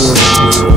world.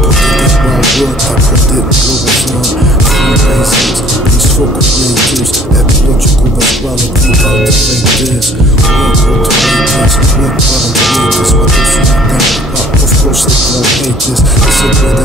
Put it in my world, I it global firm. Free basics, peaceful creators, ecological equality, cultivate this. Work automators, work bottom creators, what if you think about? Of course they don't hate this. It's a great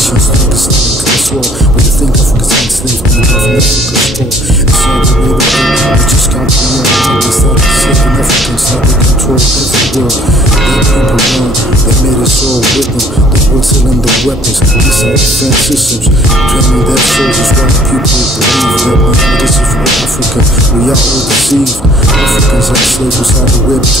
strongest in the class war. When you think Africa's enslaved, the government Africa's poor. It's all the way to go, we just count the year. They started enslaving Africans, now they control every world. They people run, they made us all with them. The world selling the weapons, these are defense systems. Training their soldiers while people believe that Muhammad is for Africa. We are all deceived. Africans are slaves beside the web to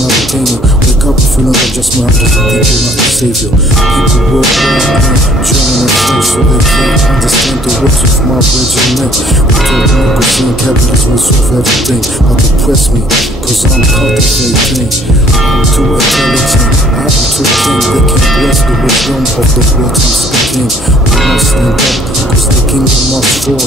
Mauritania. Wake up and feel no just doesn't think you're not the savior. People worldwide are German and French, so they can't understand the words of my regiment. We democracy and capitalism will solve everything. But depress me, cause I'm cultivating. I'm too intelligent, I'm too king. They can't bless the wisdom of the words I'm speaking. We must stand up, cause the kingdom must fall.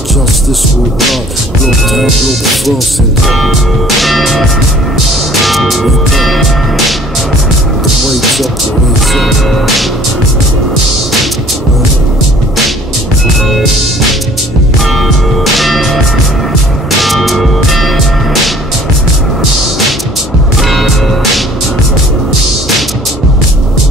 Justice will rise. Blow down, blow the up. Wake up. The wait's up, the wait's up. Unjust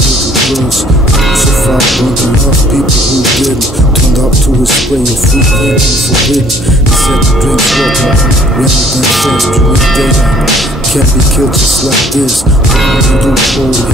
legal rules Crucified, burned enough people who didn't Turned up to his way of free thinking forbidden He said to drink water he went fast during daylight can't be killed just like this. Only loophole he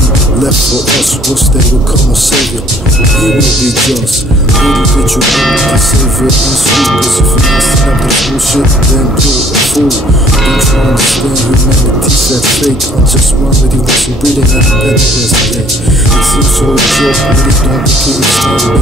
left for us was that will come a savior. He will be just. Really that you want the savior is sweet. Cause if you're messing up this bullshit, then you're a fool. Don't to understand humanity's that fake. Unjust morality wasn't breathing at the better yesterday. It seems all a but it don't become a story.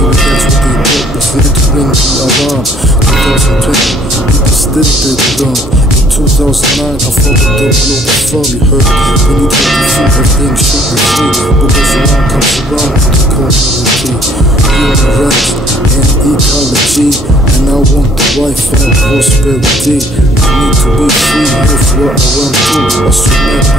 Maybe that's what they thought was there to ring the alarm. 2020, people still did it wrong. In 2009, I followed the global fun you heard. When you take the food, everything should be free. What goes around comes around with the community. Human rights and ecology. And I want the wife and prosperity. I need to be free with what I want to. I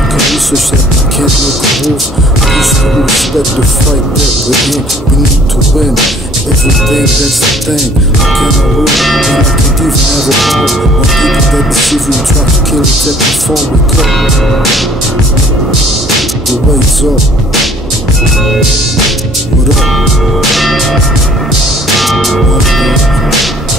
submit, I can research that I a. Used to respect the fight that we're. We need to win. Everything, that's the thing. I rule? And I can't even have a home. While people that deceive you try to kill and take the phone, wake up. The wait's up. What up? What up?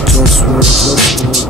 Just word, just word.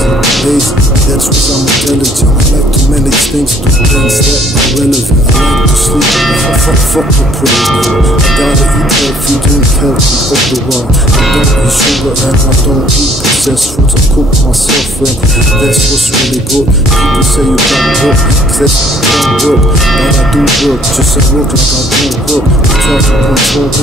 I'm crazy, that's because I'm intelligent. I like to manage things, do things that are relevant. I like to sleep, fuck, fuck, fuck the protocol. I gotta eat healthy, drink healthy, of the world. I don't eat sugar and I don't eat processed foods. I cook myself and that's what's really good. People say you don't work, cause that's don't work. But I do work, just I work like I don't work. I try to control me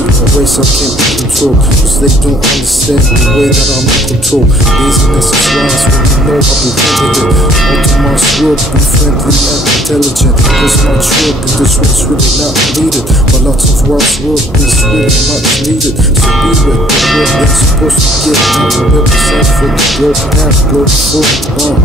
in ways I can't be controlled. Cause they don't understand the way that I'm in control. Laziness is wise when you know I'll be it. Out of my work, be friendly and intelligent. Cause much work in this world's really not needed. But lots of wise work is really much needed. So be with the work that's supposed to get out and represent for the globe and globe full on.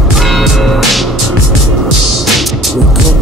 Wake up.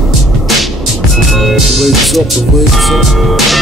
Wake up, wake up. Wake up.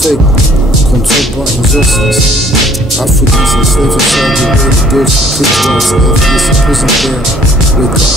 Fake, controlled by injustice. Africans enslaved inside the way the girls criticized, atheists in prison there. Wake up.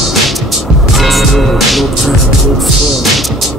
Roll, no pen, no fun,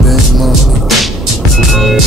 bang money.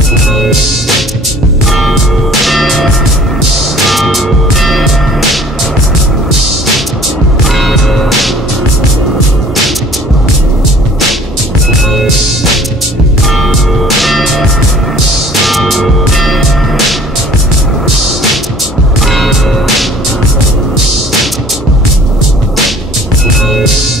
Thank